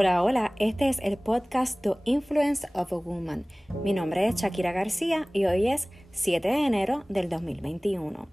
Hola, hola, este es el podcast The Influence of a Woman. Mi nombre es Shakira García y hoy es 7 de enero del 2021.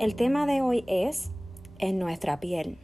El tema de hoy es en nuestra piel.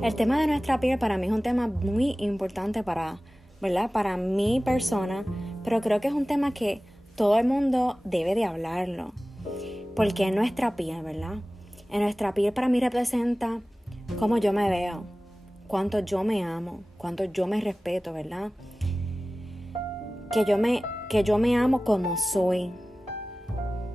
El tema de nuestra piel para mí es un tema muy importante para, ¿verdad? Para mi persona, pero creo que es un tema que todo el mundo debe de hablarlo. Porque en nuestra piel, ¿verdad? En nuestra piel para mí representa cómo yo me veo, cuánto yo me amo, cuánto yo me respeto, ¿verdad? Que yo me, que yo me amo como soy,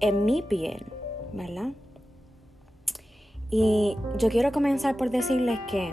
en mi piel, ¿verdad? Y yo quiero comenzar por decirles que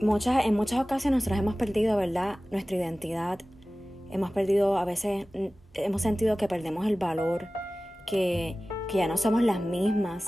muchas, en muchas ocasiones nosotros hemos perdido, ¿verdad? Nuestra identidad. Hemos perdido, a veces hemos sentido que perdemos el valor, que, que ya no somos las mismas,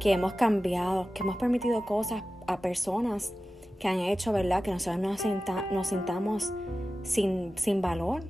que hemos cambiado, que hemos permitido cosas a personas que han hecho, ¿verdad? Que nosotros nos, sintamos sin, sin valor,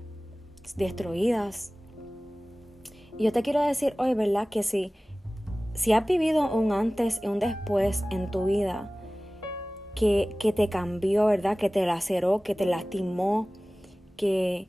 destruidas. Y yo te quiero decir hoy, ¿verdad? Que si, si has vivido un antes y un después en tu vida, que, que te cambió, ¿verdad? Que te laceró, que te lastimó, que,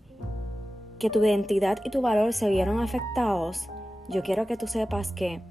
que tu identidad y tu valor se vieron afectados, yo quiero que tú sepas que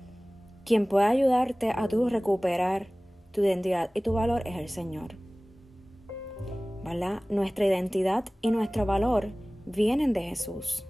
quien puede ayudarte a tú recuperar tu identidad y tu valor es el Señor. Nuestra identidad y nuestro valor vienen de Jesús.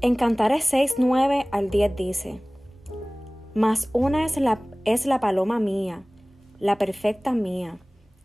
En Cantares 6, 9 al 10 dice, Mas una es la, es la paloma mía, la perfecta mía,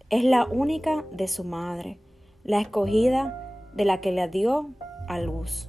es la única de su madre, la escogida de la que le dio a luz.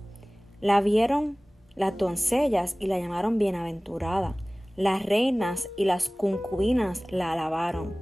La vieron las doncellas y la llamaron bienaventurada las reinas y las concubinas la alabaron.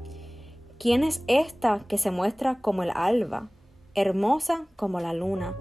¿Quién es esta que se muestra como el alba, hermosa como la luna,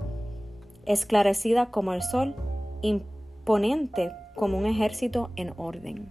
esclarecida como el sol, imponente como un ejército en orden?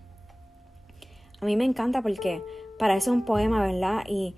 A mí me encanta porque parece un poema, ¿verdad? Y,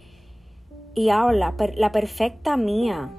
y habla, la perfecta mía,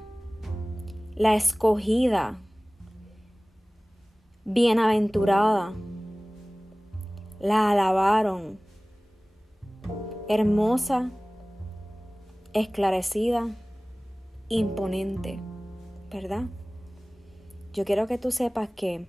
la escogida, bienaventurada, la alabaron, hermosa, esclarecida, imponente, ¿verdad? Yo quiero que tú sepas que,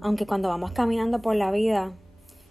aunque cuando vamos caminando por la vida,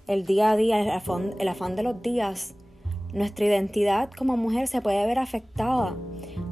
el día a día, el afán, el afán de los días, nuestra identidad como mujer se puede ver afectada,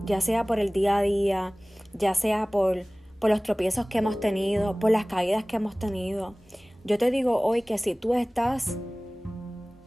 ya sea por el día a día, ya sea por, por los tropiezos que hemos tenido, por las caídas que hemos tenido, yo te digo hoy que si tú estás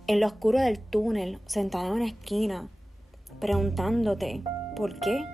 en lo oscuro del túnel, sentado en una esquina, preguntándote, ¿por qué?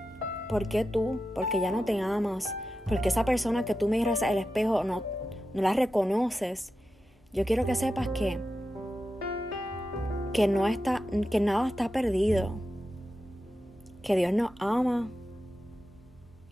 ¿Por qué tú? Porque ya no te amas, porque esa persona que tú miras al espejo no, no la reconoces. Yo quiero que sepas que, que, no está, que nada está perdido, que Dios nos ama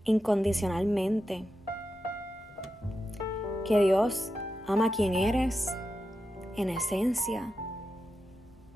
incondicionalmente, que Dios Ama quien eres en esencia,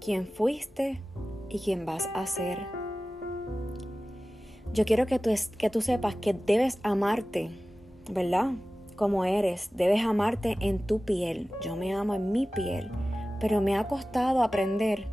quien fuiste y quien vas a ser. Yo quiero que tú, que tú sepas que debes amarte, ¿verdad? Como eres, debes amarte en tu piel. Yo me amo en mi piel, pero me ha costado aprender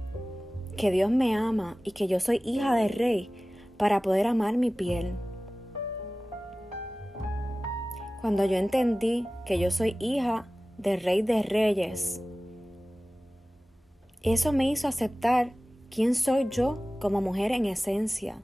que Dios me ama y que yo soy hija del rey para poder amar mi piel. Cuando yo entendí que yo soy hija de Rey de Reyes. Eso me hizo aceptar quién soy yo como mujer en esencia.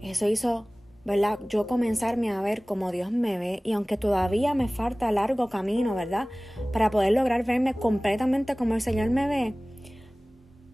Eso hizo, ¿verdad? Yo comenzarme a ver como Dios me ve y aunque todavía me falta largo camino, ¿verdad? Para poder lograr verme completamente como el Señor me ve,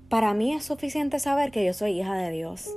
para mí es suficiente saber que yo soy hija de Dios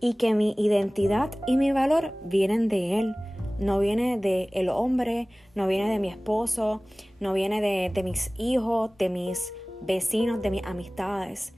y que mi identidad y mi valor vienen de Él no viene de el hombre, no viene de mi esposo, no viene de, de mis hijos, de mis vecinos, de mis amistades.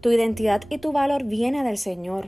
Tu identidad y tu valor viene del Señor.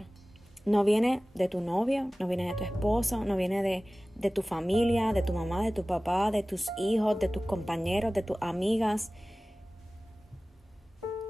No viene de tu novio, no viene de tu esposo, no viene de, de tu familia, de tu mamá, de tu papá, de tus hijos, de tus compañeros, de tus amigas.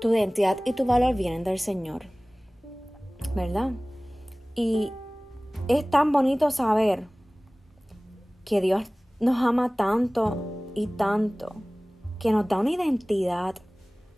Tu identidad y tu valor vienen del Señor. ¿Verdad? Y es tan bonito saber que Dios nos ama tanto y tanto, que nos da una identidad,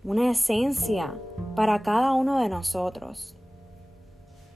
una esencia para cada uno de nosotros.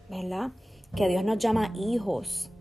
¿Verdad? Que Dios nos llama hijos.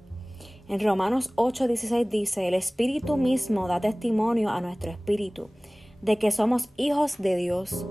En Romanos 8:16 dice, el Espíritu mismo da testimonio a nuestro espíritu de que somos hijos de Dios.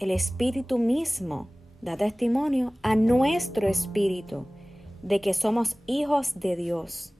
El Espíritu mismo da testimonio a nuestro espíritu de que somos hijos de Dios.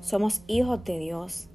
Somos hijos de Dios.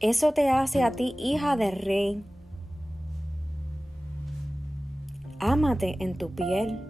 Eso te hace a ti hija de rey. Ámate en tu piel.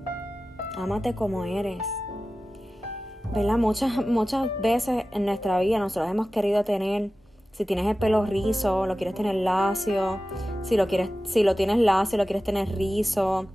Ámate como eres. ¿verdad? Muchas, muchas veces en nuestra vida nosotros hemos querido tener, si tienes el pelo rizo, lo quieres tener lacio, si lo, quieres, si lo tienes lacio, lo quieres tener rizo,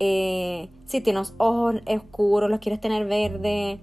eh, si tienes ojos oscuros, los quieres tener verde,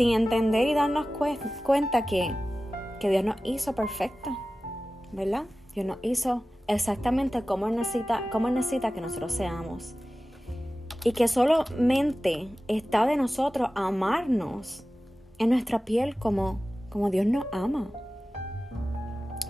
sin entender y darnos cuenta que, que Dios nos hizo perfecta, ¿verdad? Dios nos hizo exactamente como necesita, como necesita que nosotros seamos y que solamente está de nosotros amarnos en nuestra piel como, como Dios nos ama.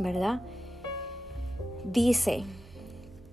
¿Verdad? Dice,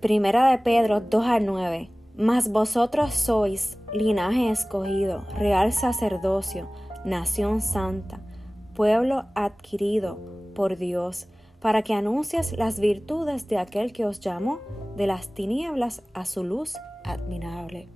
Primera de Pedro 2 al 9, mas vosotros sois linaje escogido, real sacerdocio, nación santa, pueblo adquirido por Dios, para que anuncies las virtudes de aquel que os llamó de las tinieblas a su luz admirable.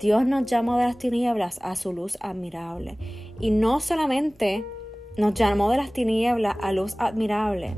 Dios nos llamó de las tinieblas a su luz admirable. Y no solamente nos llamó de las tinieblas a luz admirable,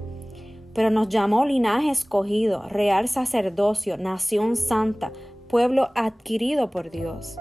pero nos llamó linaje escogido, real sacerdocio, nación santa, pueblo adquirido por Dios.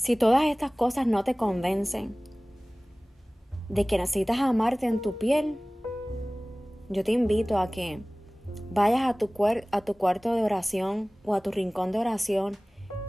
Si todas estas cosas no te convencen de que necesitas amarte en tu piel, yo te invito a que vayas a tu, a tu cuarto de oración o a tu rincón de oración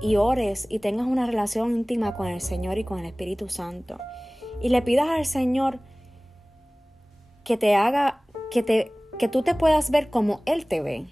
y ores y tengas una relación íntima con el Señor y con el Espíritu Santo. Y le pidas al Señor que te haga, que, te, que tú te puedas ver como Él te ve.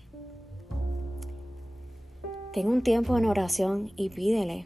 Ten un tiempo en oración y pídele,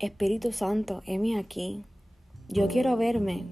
Espíritu Santo, heme aquí. Yo quiero verme.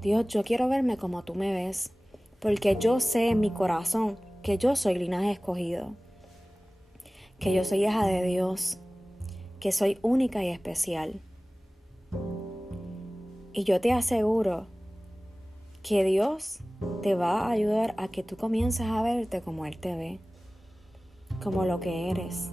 Dios, yo quiero verme como tú me ves. Porque yo sé en mi corazón que yo soy linaje escogido, que yo soy hija de Dios, que soy única y especial. Y yo te aseguro que Dios te va a ayudar a que tú comiences a verte como Él te ve, como lo que eres.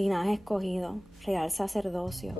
Linaje escogido, real sacerdocio.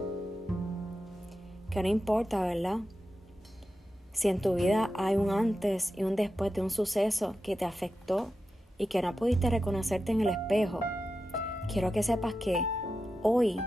Que no importa, ¿verdad? Si en tu vida hay un antes y un después de un suceso que te afectó y que no pudiste reconocerte en el espejo, quiero que sepas que hoy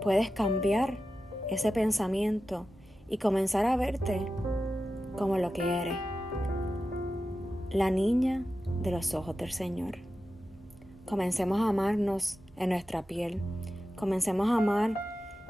puedes cambiar ese pensamiento y comenzar a verte como lo que eres, la niña de los ojos del Señor. Comencemos a amarnos en nuestra piel, comencemos a amar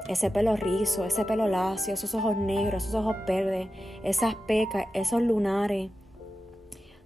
ese pelo rizo, ese pelo lacio, esos ojos negros, esos ojos verdes, esas pecas, esos lunares.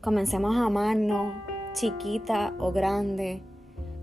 Comencemos a amarnos, chiquita o grande.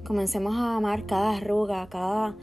Comencemos a amar cada arruga, cada,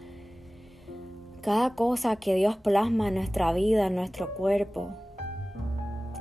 cada cosa que Dios plasma en nuestra vida, en nuestro cuerpo.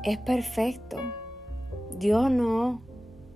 Es perfecto. Dios no,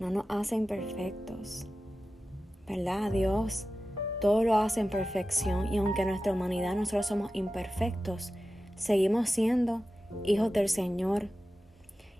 no nos hace imperfectos. ¿Verdad? Dios todo lo hace en perfección y aunque en nuestra humanidad nosotros somos imperfectos, seguimos siendo hijos del Señor.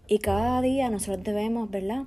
Y cada día nosotros debemos, ¿verdad?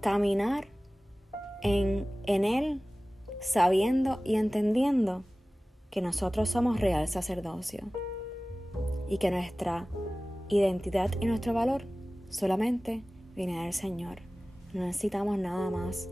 Caminar en, en Él, sabiendo y entendiendo que nosotros somos real sacerdocio y que nuestra identidad y nuestro valor solamente viene del Señor. No necesitamos nada más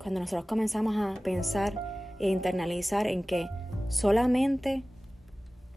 cuando nosotros comenzamos a pensar e internalizar en que solamente,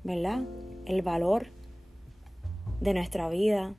¿verdad? El valor de nuestra vida,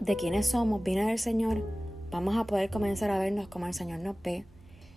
de quienes somos, viene del Señor, vamos a poder comenzar a vernos como el Señor nos ve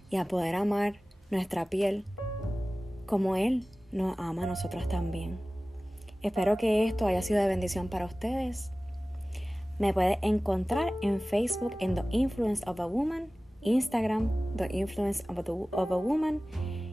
y a poder amar nuestra piel como Él nos ama a nosotros también. Espero que esto haya sido de bendición para ustedes. Me puedes encontrar en Facebook en The Influence of a Woman Instagram, The Influence of a, Woman.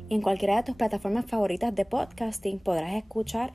En cualquiera de tus plataformas favoritas de podcasting podrás escuchar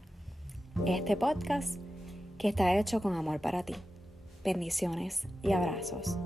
este podcast que está hecho con amor para ti. Bendiciones y abrazos.